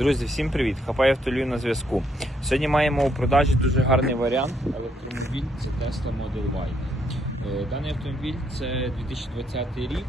Друзі, всім привіт! Хапай автолюю на зв'язку. Сьогодні маємо у продажі дуже гарний варіант. Електромобіль це Tesla Model Y. Е, Даний автомобіль це 2020 рік.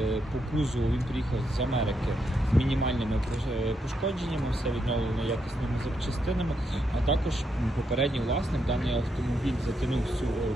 Е, По кузову він приїхав з Америки з мінімальними е, пошкодженнями, все відновлено якісними запчастинами. А також попередній власник даний автомобіль затягнув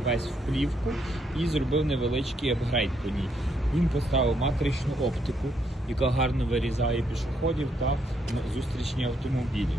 весь в плівку і зробив невеличкий апгрейд по ній. Він поставив матричну оптику, яка гарно вирізає пішоходів та зустрічні автомобілі.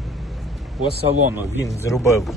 По салону він зробив,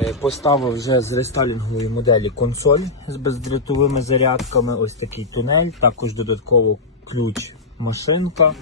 е, поставив вже з рестайлінгової моделі консоль з бездротовими зарядками, ось такий тунель, також додатково ключ машинка.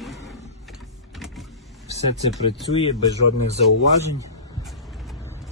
Все це працює без жодних зауважень.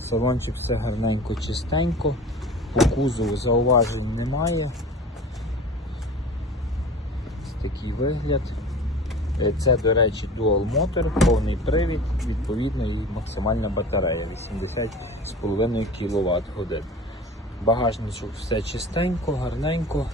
Салончик все гарненько, чистенько. По кузову зауважень немає. Такий вигляд. Е, Це, до речі, Dual Motor, повний привід, відповідно і максимальна батарея 80,5 кВт годин. Багажничок все чистенько, гарненько.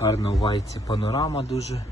Гарно в вайці панорама дуже.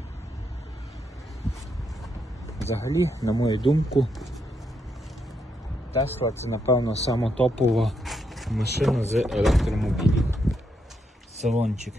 Взагалі, на мою думку, Tesla це, напевно, сама топова машина з електромобілів. Салончик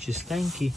чистенький,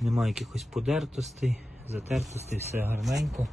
немає якихось подертостей, затертостей, все гарненько.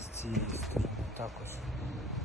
З цієї сторони також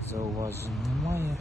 зауважень немає.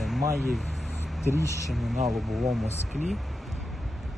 Е, Має тріщину на лобовому склі,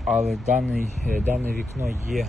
але даний, е, дане вікно є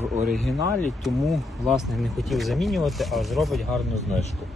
в оригіналі, тому власник не хотів замінювати, а зробить гарну знижку.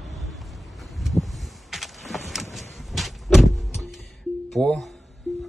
По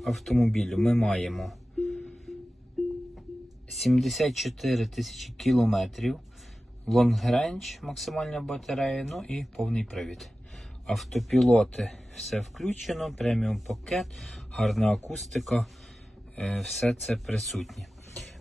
автомобілю ми маємо 74 тисячі кілометрів, range, максимальна батарея, ну і повний привід. Автопілоти все включено, преміум пакет, гарна акустика, е, все це присутнє.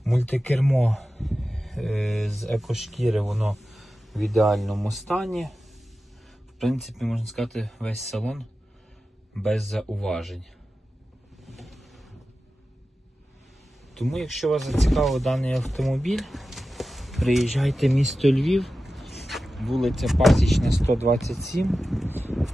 Мультикермо е, з екошкіри, воно в ідеальному стані. В принципі, можна сказати, весь салон без зауважень. Тому, якщо вас зацікавив даний автомобіль, приїжджайте в місто Львів, вулиця Пасічна 127.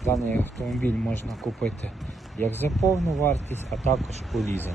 Даний автомобіль можна купити як за повну вартість, а також у лізинг.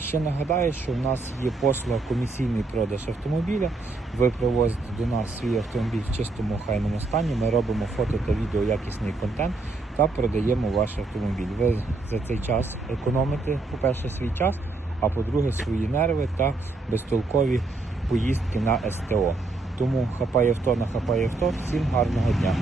Ще нагадаю, що в нас є послуга комісійний продаж автомобіля. Ви привозите до нас свій автомобіль в чистому хайному стані. Ми робимо фото та відео якісний контент та продаємо ваш автомобіль. Ви за цей час економите, по-перше, свій час, а по-друге, свої нерви та безтолкові поїздки на СТО. Тому хапає авто на хапає авто. Всім гарного дня!